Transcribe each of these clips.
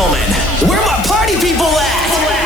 gentlemen, where my party people at?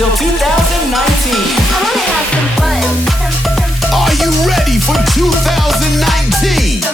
Until 2019. I wanna have some fun. Are you ready for 2019?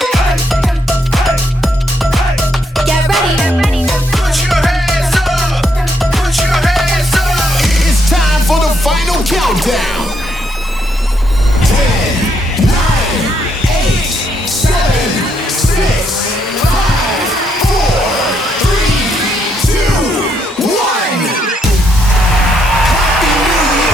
Get ready. Put your hands up. Put your hands up. It's time for the final countdown.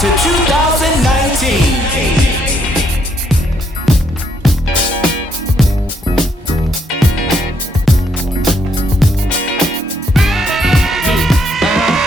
To 2019.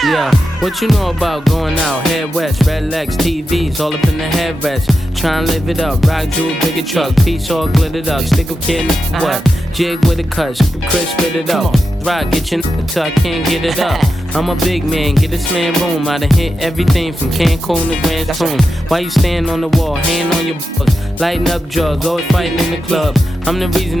Yeah, what you know about going out? Head west, red legs, TVs, all up in the headrest. Try and live it up, rock jewel, bigger truck, piece all glittered up. Stick a kid, in uh-huh. what? Jig with a cut, Chris spit it up. Rock, get your till I can't get it up. I'm a big man, get this man room. I done hit everything from Cancun to Grand Tune. Why you stand on the wall, hand on your balls, lighting up drugs, always fighting in the club. I'm the reason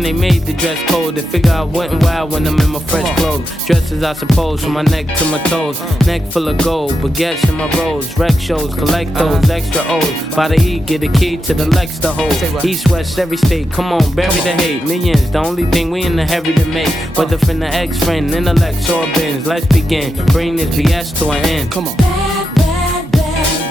they made the dress code. They figure I went and wild when I'm in my fresh clothes. Dresses, I suppose, from my neck to my toes. Neck full of gold, baguettes in my rolls. Rec shows, collect those extra O's. By the E, get a key to the Lex to hold. East, west, every state, come on, bury the hate. Millions, the only thing we in the hurry to make. Whether from the ex friend, intellect, or bins. Let's begin. Bring this BS to an end. Come on. Bad, bad, bad,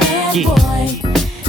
bad Yeah. boy.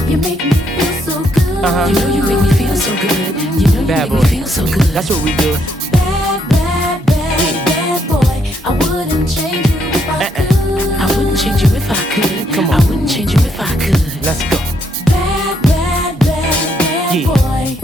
You make me feel so good. Uh-huh. You know you make me feel so good. You know you Bad make boy. me feel so good. That's what we do. Bad, bad, bad, bad boy. I wouldn't change you if I could. I wouldn't change you if I could. Come on. I wouldn't change you if I could. Let's go. Bad, bad, bad, bad Yeah. boy.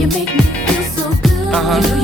You make me feel so good. Uh-huh. You know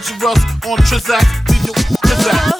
dangerous on Trizak, DJ Trizak. places,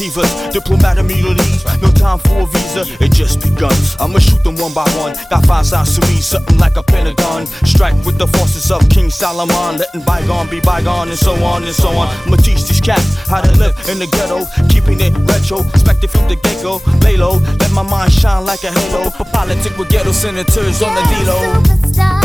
divas, diplomat immunities, no time for a visa, it just begun. I'ma shoot them one by one. Got five sides to me, something like a pentagon. Strike with the forces of King Solomon, letting bygone be bygone, and so on and so on. I'ma teach these cats how to live in the ghetto, keeping it retro. Expect it from the get go, lay low, let my mind shine like a halo. For politics with ghetto senators on the D-Lo.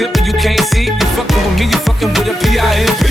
you can't see. You fucking with me, you fucking with a a P-I-M-P.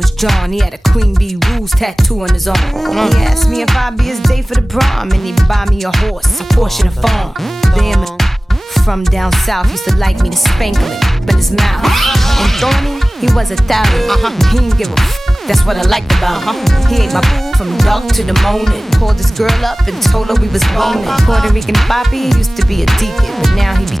South, used to like me to spank him and in his mouth. And Thorny, he was a thousand. Uh-huh. He didn't give a f- that's what I liked about him. Uh-huh. He ate my f- from dark to the morning. Called this girl up and told her we was boning. Puerto Rican Bobby he used to be a deacon, but now he be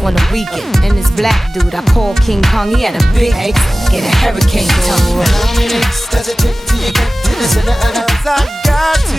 on the weekend. And this black dude I call King Kong, he had a big head, get a hurricane tongue. How many licks does it take till you get to the center of the I got to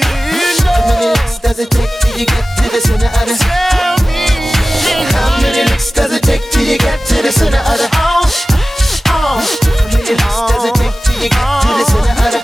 How many licks does it take till you get to the center of the Tell How many licks does it take till you get to the center of the Oh, oh How many licks does it take till you get to the center of the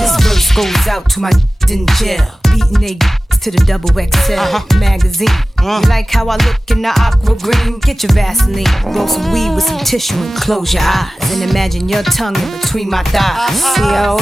This verse goes out to my in jail, beating they to the double XL uh-huh. magazine. Uh-huh. You like how I look in the aqua green? Get your Vaseline, roll some weed with some tissue and close your eyes and imagine your tongue in between my thighs. CO,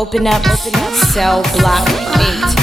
open up, open up, cell block eight.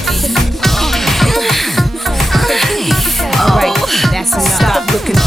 Alright, that's enough. Stop looking.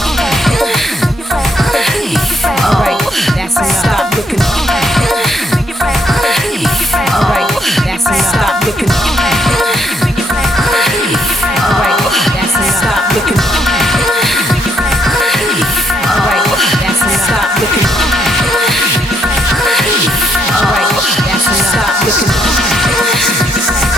Alright, that's enough. Stop looking.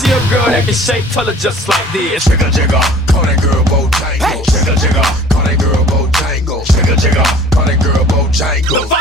see a girl that can shake, tell her just like this. Jigga jigga, call that girl Bojangles. Hey. Jigga jigga, call that girl Bojangle. Jigga jigga, call that girl Bojangles.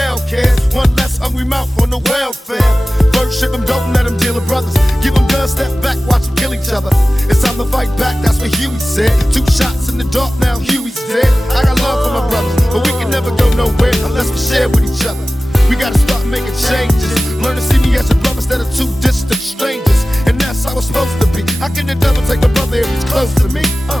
close to me. Uh.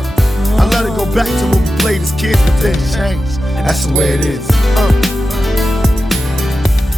I let it go back to when we played as kids, but things changed. That's the way it is. Uh.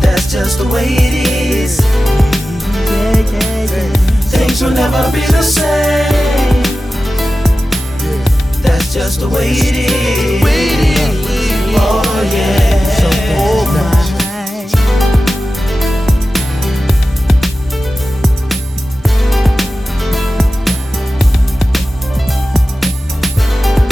That's just the way it is. Things will never be the same. That's just the way it is. Oh, yeah.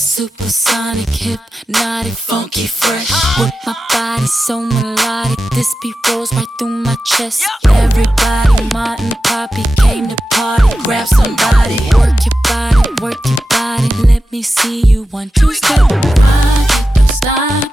Supersonic, hypnotic, funky, fresh. With my body so melodic, this beat rolls right through my chest. Everybody, Martin, Poppy came to party. Grab somebody, work your body, work your body. Let me see you one, two, step. Rock don't stop.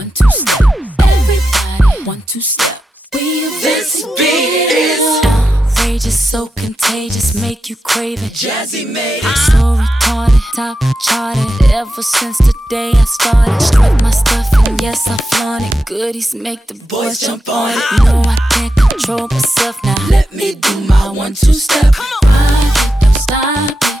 Beat is outrageous, so contagious, make you crave it. Jazze made it. So retarded, top charted. Ever since the day I started, strut my stuff and yes I flaunt it. Goodies make the boys jump on it. No, I can't control myself now. Let me do my one two step. Rock it, don't stop it.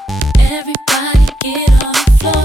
Everybody get on the floor.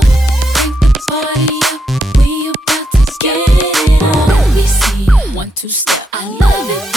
Crank the party up. We about to get it on. We see one two step. I love it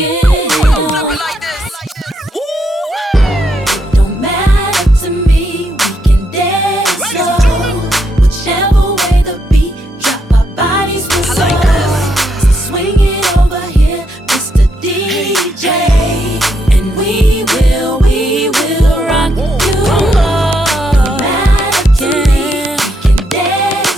about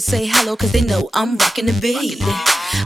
boys say hello, cause they know I'm rocking the beat.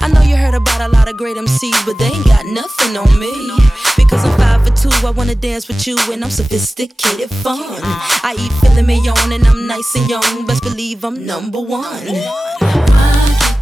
I know you heard about a lot of great MCs, but they ain't got nothing on me. Because I'm five for two, I wanna dance with you, and I'm sophisticated fun. I eat filet mignon, and I'm nice and young. Best believe I'm number one.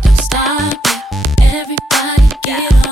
Don't stop it. Everybody get on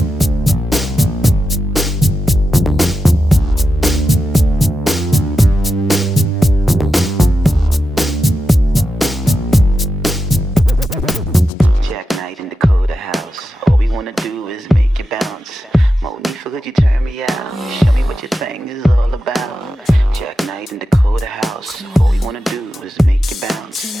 Bounce.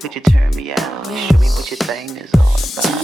Could you turn me out? Show me what your thing is all about.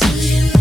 Could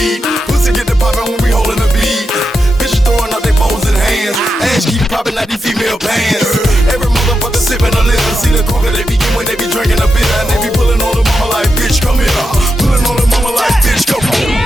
need. Pussy get the poppin' when we holdin' the beat. Bitches throwin' up their phones and hands. Ass keep poppin' out these female pants. Every motherfucker sippin' a little. See the coca they be getting when they be drinkin' a bit. And they be pullin' on the mama like, bitch, come here. Pullin' on the mama like, bitch, come here.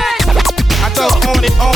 I throw on it, on,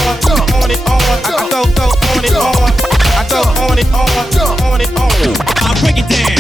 on it, on. I throw throw on it, on. I throw on it, on, on it, on. I break it down.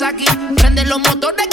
aquí. Prende los motores,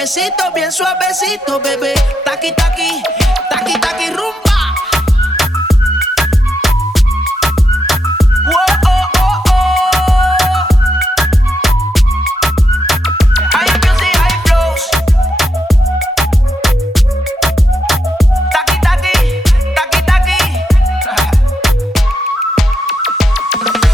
besitos, bien suavecito, bebé. Taqui, taqui.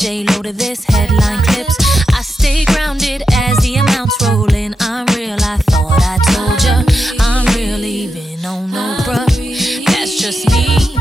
J Lo to this headline clips. I stay grounded as the amounts roll in. I'm real. I thought I told ya. I'm real, even on no bruh. That's just me.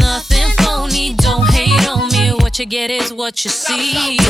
Nothing phony. Don't hate on me. What you get is what you see.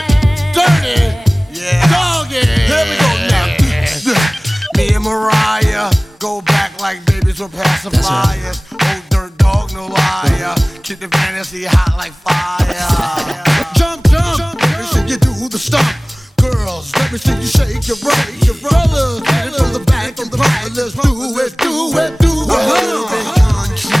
See you shake your right, your brothers. Get it from the back, from the right. Let's do it, do it, do it. I'm a little bit country.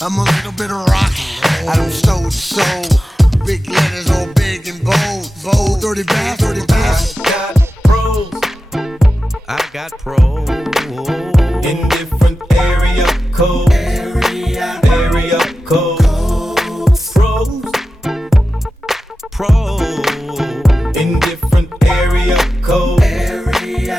I'm a little bit rock. I don't soul to soul. Big letters all big and bold. Bold, dirty bass, dirty bass. I got pros in different area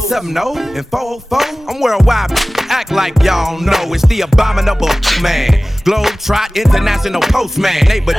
070 and 404. I'm worldwide, act like y'all know. It's the abominable man. Globe Trot International Postman. Neighbor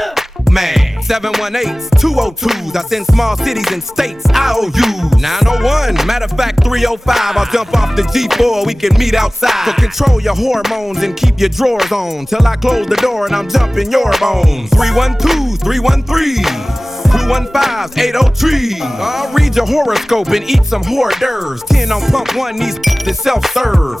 man. 718s, 202s. I send small cities and states IOUs. 901, matter of fact, 305. I'll jump off the G4, we can meet outside. So control your hormones and keep your drawers on. Till I close the door and I'm jumping your bones. 312, 313. 215 803. I'll read your horoscope and eat some hors d'oeuvres. 10 on pump one, these to self serve.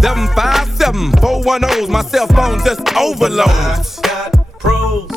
757 410's, my cell phone just overloads. Pros,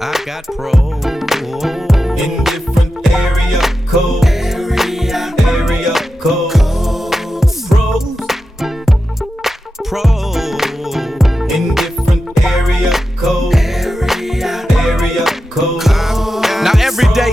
I got pros in different area codes.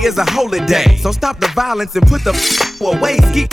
Is a holy day, so stop the violence and put the f- away. Ski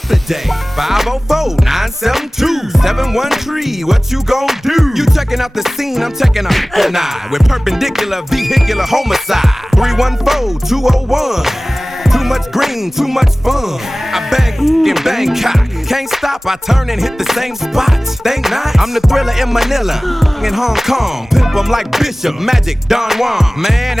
today. 504 972 713. What you gon' do? You checking out the scene, I'm checking out an eye with perpendicular vehicular homicide. 314 201. Too much green, too much fun. I bang in Bangkok. Can't stop, I turn and hit the same spot. Think not. I'm the thriller in Manila, in Hong Kong. Pimp 'em like Bishop, Magic, Don Juan. Man,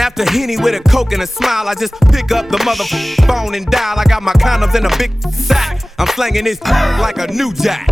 after Henny with a coke and a smile, I just pick up the mother phone and dial. I got my condoms in a big sack. I'm slanging this like a new jack.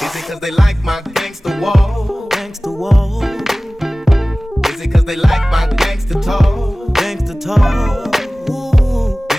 Is it cause they like my gangster wall? Gangster wall. Is it cause they like my gangster talk? Gangster talk.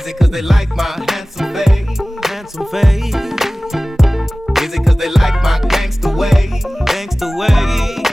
Is it cause they like my handsome face? Handsome face. Is it cause they like my gangster way? Gangster way.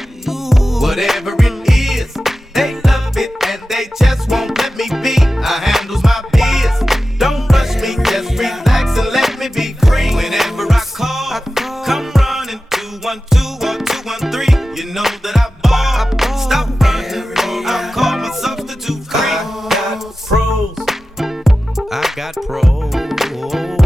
Whatever it is, they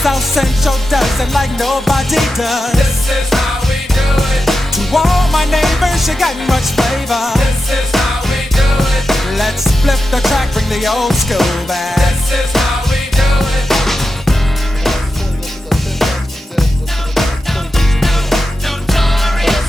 South Central does it like nobody does. This is how we do it. To all my neighbors, you got much flavor. This is how we do it. Let's flip the track, bring the old school back. This is how we do it.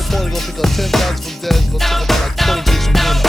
Probably gonna pick up 10,000 from Dez, gonna take about like 20 G's from Nino.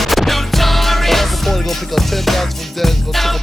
Probably gonna pick up 10,000 from Dez, gonna take about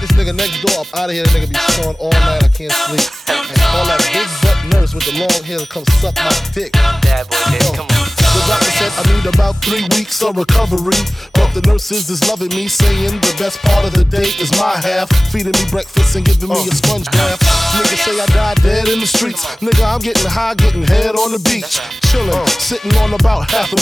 get this nigga next door up out of here. The nigga be snoring all night. I can't sleep. And call that big butt nurse with the long hair to come suck my dick. Bad boy, come on. The doctor said I need about three weeks of recovery. But the nurses is loving me, saying the best part of the day is my half. Feeding me breakfast and giving me a sponge bath. Niggas say I died dead in the streets. Nigga, I'm getting high, getting head on the beach. Chillin', sitting on about half a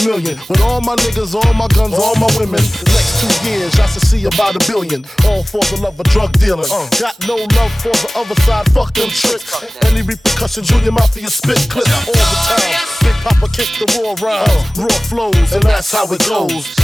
million. With all my niggas, all my guns, all my women. Next two years, I should see about a billion. All for the love of drug dealing. Got no love for the other side, fuck them tricks. Any repercussion, Junior Mafia spit clip all the time. Big Papa kick the raw rhymes, raw flows, and that's how it goes.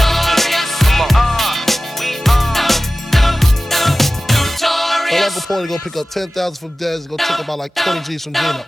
My Uncle Paulie gonna pick up 10,000 from Dez, gonna take about like 20 G's from Gino.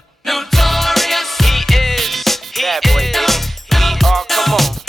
Bad boy, baby. We are, come on.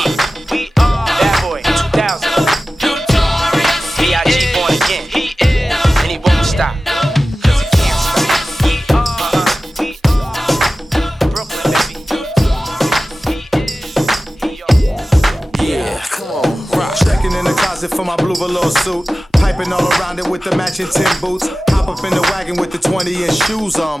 For my blue velour suit. Piping all around it with the matching tin boots. Hop up in the wagon with the 20 inch shoes on.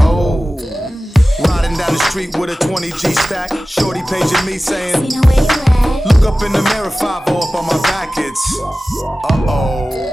Oh. Riding down the street with a 20 G stack. Shorty paging me saying, Look up in the mirror, 5 up on my back. It's uh oh.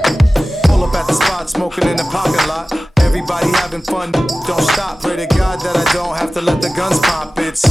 Pull up at the spot, smoking in the parking lot. Everybody having fun, don't stop. Pray to God that I don't have to let the guns pop. It's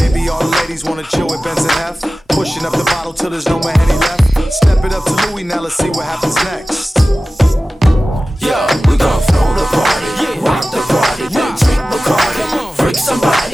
Maybe all the ladies wanna chill with Benz and F. Pushing up the bottle till there's no more Henny left. Step it up to Louis, now let's see what happens next. Yeah, we gon' flow the party, rock the party, drink Bacardi, freak somebody,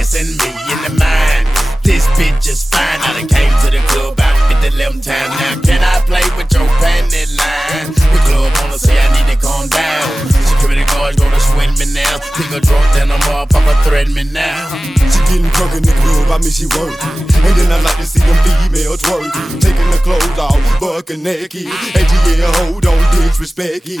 me in the mind? This bitch is fine. I done came to the club about 50 11 times now. Can I play with your panty line? The club wanna say I need to calm down. Security guards gonna swing me now. Think a drunk, then a motherfucker threaten me now. She getting drunk in the club, I mean she working. And then I like to see them females twerking. Taking the clothes off, bucking naked. And yeah, hold on, disrespect it.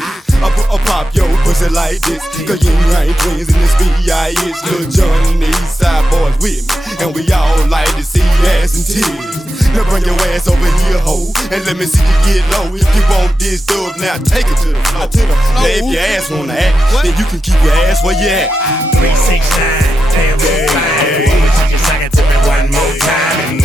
I put a pop your pussy like this. Cause you ain't twins in this B.I.H. Lil Jon and the East Side Boyz with me. And we all like to see ass and titties. Now bring your ass over here, ho. And let me see you get low. If you want this dub, now take it to the floor. To the floor. Now if your ass wanna act, then you can keep your ass where you at. Three, six, nine, damn, so fine. She just sang it to me one more time and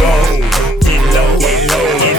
roll. Get low, get low, get low,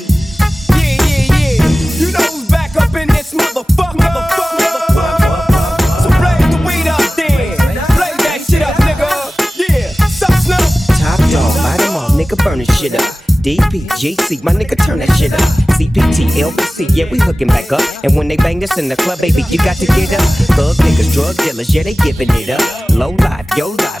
baby, you got to get up. Thug niggas, drug dealers, yeah, they giving it up. Low life, yo life,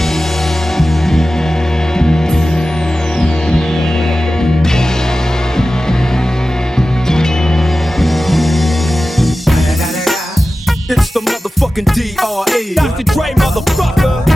It's the motherfucking D.R.E. Dr. Dre, motherfucker.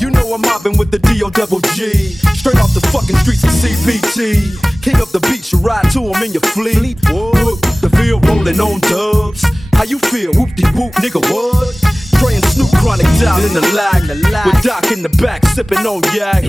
You know I'm mobbing with the D.O. Double G. Straight off the fucking streets of CPT. King up the beach, you ride to him in your fleet. Whoop, the field rolling on dubs. How you feel? Whoop de whoop, nigga, what? And Snoop Chronic down in the lag. With Doc in the back, sipping on yak.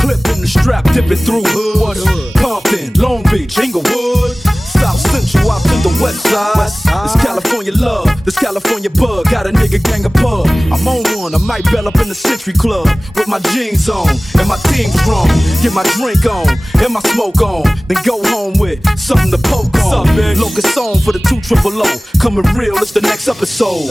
Clip in the strap, dipping through hoods. Compton, Long Beach, Inglewood. South Central out to the west side. This California love, this California bug. Got a nigga gang of pub. I'm on one, I might bell up in the Century Club. With my jeans on and my team strong. Get my drink on and my smoke on. Then go home with something to poke on. Locust song for the two triple O. Coming real, it's the next episode.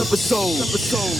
episode. Episode,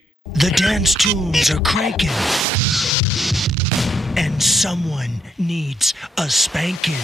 The dance tunes are cranking. And someone needs a spanking.